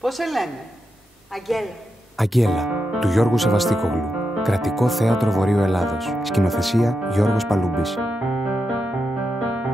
Πώς σε λένε; Αγγέλα. Αγγέλα, του Γιώργου Σεβαστίκογλου. Κρατικό Θέατρο Βορείου Ελλάδος. Σκηνοθεσία Γιώργος Παλούμπης.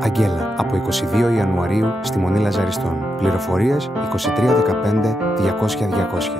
Αγγέλα, από 22 Ιανουαρίου στη Μονή Λαζαριστών. Πληροφορίες 2315 200 200.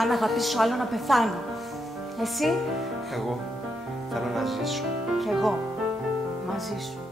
Αν αγαπήσω άλλο να πεθάνω. Εσύ; Εγώ θέλω να ζήσω. κι εγώ μαζί σου.